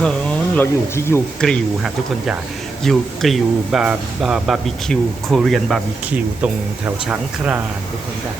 คนเราอยู่ที่ยูกริวฮะทุกคนจ๋ายูกริวบาร์บาร์บาร์บีคิวโคเรียนบาร์บีคิวตรงแถวช้างคลานทุกคนจ๋า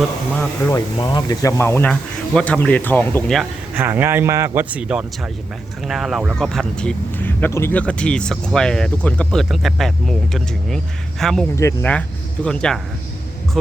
รสมากอร่อยมากเดี๋ยวจะเมานะ ว่าทำเลทองตรงเนี้ยหาง่ายมากวัดศรีดอนชัยเห็นไหมข้างหน้าเราแล้วก็พันทิพย์แล้วตรงนี้แล้วก็ทีสแควร์ทุกคนก็เปิดตั้งแต่8โมงจนถึง5โมงเย็นนะ ทุกคนจ๋า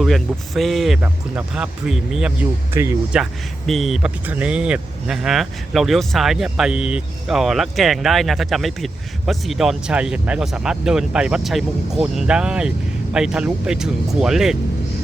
เรียนบุฟเฟ่แบบคุณภาพพรีเมียมยูกริวจ้ะมีพระพิคเนตนะฮะ เราเลี้ยวซ้ายเนี่ยไปออละแกงได้นะ ถ้าจำไม่ผิด วัดศรีดอนชัยเห็นไหมเราสามารถเดินไปวัดชัยมงคลได้ ไปทะลุไปถึงขัวเหล็ก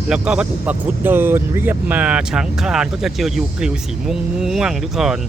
แล้วก็วัดอุปคุตเดินเรียบมาช้างคลานก็จะเจอยูกริวสีม่วงม่วงทุกคน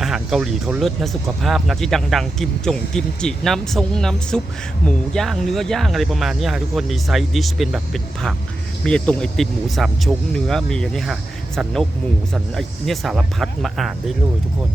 อาหารเกาหลีเขาเลิศนะสุขภาพนะที่ดัง ๆ กิมจงกิมจิ น้ำซงน้ำซุป หมูย่างเนื้อย่างอะไรประมาณนี้ค่ะทุกคนมีไซด์ดิชเป็นแบบเป็นผัก มีตรงไอติมหมูสามชงเนื้อมีอันนี้ค่ะสันนกหมูสันไอเนี่ยสารพัดมาอ่านได้เลยทุกคน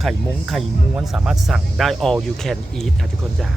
ไข่มงไข่ม้วนสามารถสั่งได้ all you can eat ค่ะทุกคนจ๋า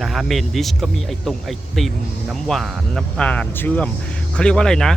นะฮะเมนดิชก็มีไอตรงไอติม น้ำหวานน้ำตาลเชื่อมเขาเรียกว่าอะไรนะ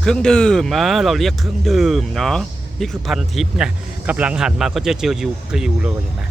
เครื่องดื่มอะเราเรียกเครื่องดื่มเนาะนี่คือพันทิปไงกับหลังหันมาก็จะเจอยูกริวเลยเห็นไหม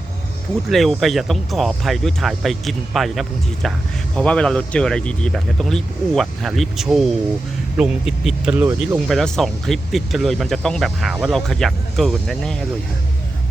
พูดเร็วไปอย่าต้องก่อภัยด้วยถ่ายไปกินไปนะบางทีจ๋าเพราะว่าเวลาเราเจออะไรดีๆ แบบนี้ต้องรีบอวดหารีบโชว์ลงติดติดๆกันเลยที่ลงไปแล้วสองคลิปติดกันเลย มันจะต้องแบบหาว่าเราขยันเกินแน่ๆเลยค่ะ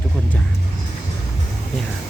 ทุกคนจ๋านี่ค่ะ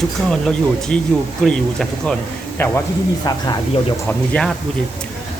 ทุกคนเราอยู่ที่ยูกริวจ้ะทุกคน แต่ว่าที่นี่มีสาขาเดียวเดี๋ยวขออนุญาตดูดิ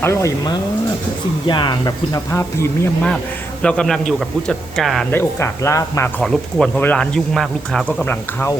อร่อยมากทุกสิ่งอย่างแบบคุณภาพพรีเมียมมาก เรากำลังอยู่กับผู้จัดการได้โอกาสลากมาขอรบกวนเพราะว่าร้านยุ่งมากลูกค้าก็กำลังเข้า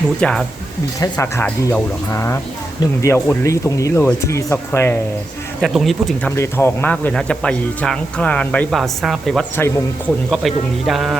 หนูจ๋ามีแค่สาขาเดียวเหรอฮะหนึ่งเดียวอ n ลี่ตรงนี้เลยทีสแควร์แต่ตรงนี้พูดถึงทำเลทองมากเลยนะ จะไปช้างคลานไบบาซ่าไปวัดชัยมงคลก็ไปตรงนี้ได้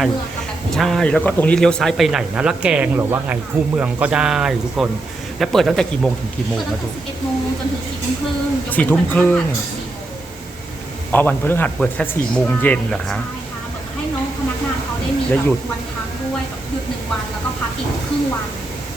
ใช่แล้วก็ตรงนี้เลี้ยวซ้ายไปไหนนะละแกงเหรอว่าไงคูเมืองก็ได้ทุกคน แล้วเปิดตั้งแต่กี่โมงถึงกี่โมงเปิดนะตั้ทุงกแต่11โมงจนถึง4ทุ่มครึ่ง สี่ทุ่มครึ่งเว้นวันพฤหัสอ๋อวันพฤหัสเปิดแค่สี่โมงเย็นเหรอฮะ ใช่ค่ะเปิดให้น้องพนักงานเขาได้มีได้หยุดวันพักด้วยแบบหยุดหนึ่งวันแล้วก็พักอีกครึ่งวัน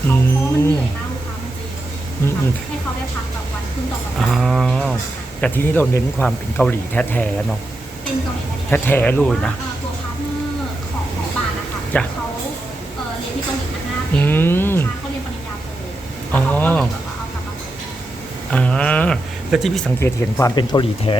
อืเขามเพราะว่ามันเหนื่อยมากลูกค้ามันจะเยอะอืมอืม ให้เขาได้พักแบบวันครึ่งต่อสัปอ๋ดาอห์แต่ที่นี่เราเน้นความเป็นเกาหลีแท้ๆเนาะ เป็นเกาหลีแท้ๆเลยนะอ่าตัวพาร์ทเนอร์ของของบาร์นะคะจ้ะ เขาเอ่อเรียนที่เกาหลีมาห้าปีอืม เขาเรียนปริญญาโทอ๋อ เขาก็เลยแบบว่าเอากลับมาเปิด อ่า แล้วที่พี่สังเกตเห็นความเป็นเกาหลีแท้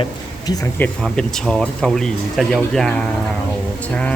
พี่สังเกตความเป็นช้อนเกาหลีจะยาวๆ ใช่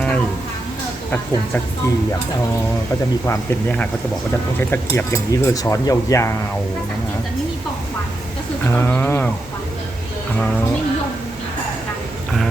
ตะกงตะเกียบอ๋อก็จะมีความเป็นเนี่ยฮะเขาจะบอกว่าจะต้องใช้ตะเกียบอย่างนี้เลยช้อนยาวๆแต่นะสังเกฮะตจะไม่มีปอกควันก็คืออ่าเขาไม่มีปอกควันเลยอ่าเขาไม่นิยมมีปอกกันอ่า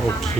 โอเค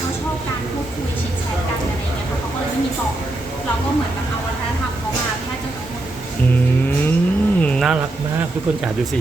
เขาชอบการพูดคุยชิดแชทกันอะไรอย่างเงี้ยค่ะเขาก็เลยไม่มีปอกเราก็เหมือนแบบเอาวัฒนธรรมเขามาแค่จะทั้งหมดอืมน่ารักมากทุกคนจ๋าดูสิ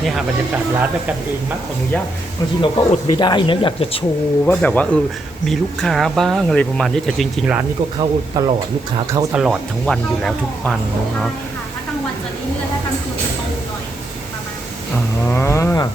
นี่ฮะบรรยากาศร้านแล้วกันเองมากขออนุญาตบางทีเราก็อดไม่ได้นะอยากจะโชว์ว่าแบบว่าเออมีลูกค้าบ้างอะไรประมาณนี้แต่จริง ๆ ร้านนี้ก็เข้าตลอดลูกค้าเข้าตลอดทั้งวันอยู่แล้วทุกวันเนาะค่ะถ้ากลางวันจะเรื่อยๆถ้ากลางคืนจะโตหน่อยประมาณอ๋อ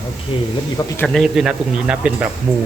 โอเค แล้วมีพระพิคเนตด้วยนะตรงนี้นะเป็นแบบมู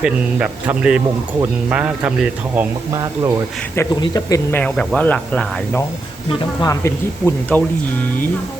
เป็นแบบทำเลมงคลมากทำเลทองมากๆเลย แต่ตรงนี้จะเป็นแมวแบบว่าหลากหลายเนาะมีทั้งความเป็นญี่ปุ่นเกาหลีเ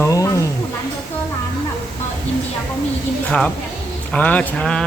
าติเยอะอ๋อร้านเบอร์เกอร์ร้านแบบเอ่ออินเดียก็มีอินเดียครับอ่าใช่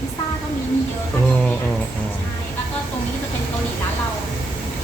พิซซ่าก็มีมีเยอะเออเออเออใช่แล้วก็ตรงนี้จะเป็นเกาหลีร้านเรา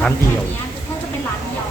ร้านเดียวอันเนี้ยจะแค่จะเป็นร้านเดียว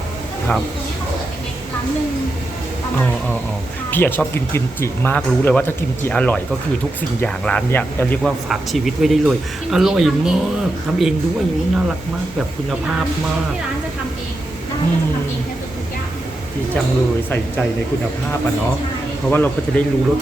ครับตรงนี้เราเปิดเล็กๆร้านหนึ่งประอ๋มาอณอ๋ออ๋อพี่อะชอบกินกิมจิมากรู้เลยว่าถ้ากิมจิอร่อยก็คือทุกสิ่งอย่างร้านเนี้ยจะเรียกว่าฝากชีวิตไว้ได้เลย อร่อยมากทำเองด้วยน่ารักมากแบบคุณภาพมากที่ร้านจะทำเอง ดีจังเลยใส่ใจในคุณภาพอะเนาะเพราะว่าเราก็จะได้รู้รส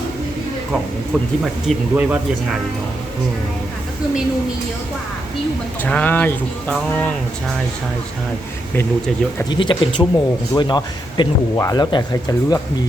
ของคนที่มากินด้วยว่ายังไงเนาะเออค่ะก็คือเมนูมีเยอะกว่าที่อยู่บนโต๊ะใช่ถูกต้องใช่ใช่ใช่เมนูจะเยอะแต่ที่นี่จะเป็นชั่วโมงด้วยเนาะเป็นหัวแล้วแต่ใครจะเลือกมี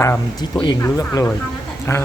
ตามที่ตัวเองเลือกเลยอ่า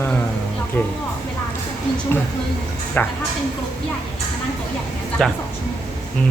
โอเคแล้วก็เวลาก็จะหนึ่งชั่วโมงครึ่งจ้ะแต่ถ้าเป็นกลุ่มใหญ่อย่างเงี้ยจะนั่งโต๊ะใหญ่เนี่ยจะจ้ะสองชั่วโมง อื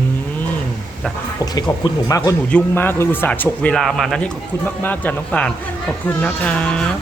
มจ้ะโอเคขอบคุณหนูมากเพราะหนูยุ่งมากเลยอุตส่าห์ฉกเวลามานะนี่ขอบคุณมากๆจ้ะน้องปานขอบคุณนะครับ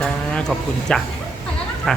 จ้าขอบคุณจ้ะค่ะ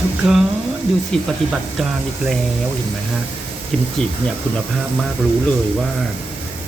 ทุกคนดูสิปฏิบัติการอีกแล้วเห็นไหมฮะกิมจิเนี่ยคุณภาพมากรู้เลยว่า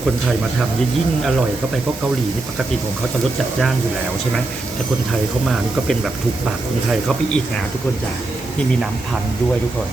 คนไทยมาทำยิ่งอร่อยเข้าไปเพราะเกาหลีนี่ปกติของเขาจะรสจัดจ้านอยู่แล้วใช่ไหมแต่คนไทยเขามานี่ก็เป็นแบบถูกปากคนไทยเขาไปอีกนะทุกคนจ้ะนี่มีน้ำพันด้วยทุกคน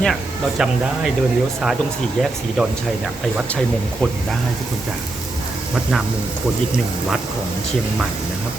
เนี่ยเราจำได้เดินเลี้ยวซ้ายตรงสี่แยกสีดอนชัยเนี่ยไปวัดชัยมงคลได้ทุกคนจ้ะวัดนามมงคลอีกหนึ่งวัดของเชียงใหม่นะครับ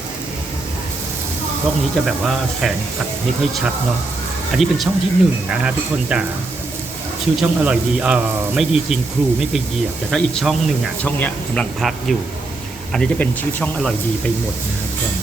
พวกนี้จะแบบว่าแสงตัดไม่ค่อยชัดเนาะอันนี้เป็นช่องที่หนึ่งนะฮะทุกคนจ้ะชื่อช่องอร่อยดีเออไม่ดีจริงครูไม่ไปเหยียบแต่ถ้าอีกช่องหนึ่งอะช่องเนี้ยกำลังพักอยู่ อันนี้จะเป็นชื่อช่องอร่อยดีไปหมดนะครับทุกคน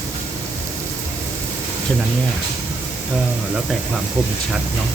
ฉะนั้นเนี่ยก็แล้วแต่ความคมชัดเนาะ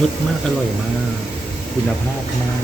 รสมากอร่อยมาก คุณภาพมาก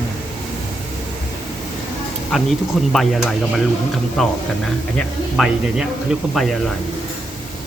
อันนี้ทุกคนใบอะไรเรามาลุ้นคำตอบกันนะ อันเนี้ยใบในเนี้ยเขาเรียกว่าใบอะไร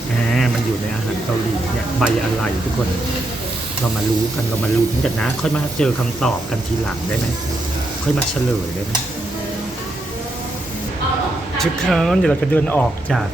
แหมมันอยู่ในอาหารเกาหลีเนี่ยใบอะไรทุกคนเรามารู้กันเรามาลุ้นกันนะ ค่อยมาเจอคำตอบกันทีหลังได้ไหมค่อยมาเฉลยได้ไหมทุกคนเดี๋ยวเราจะเดินออกจาก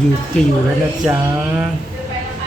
ยูกิวแล้วนะจ๊ะ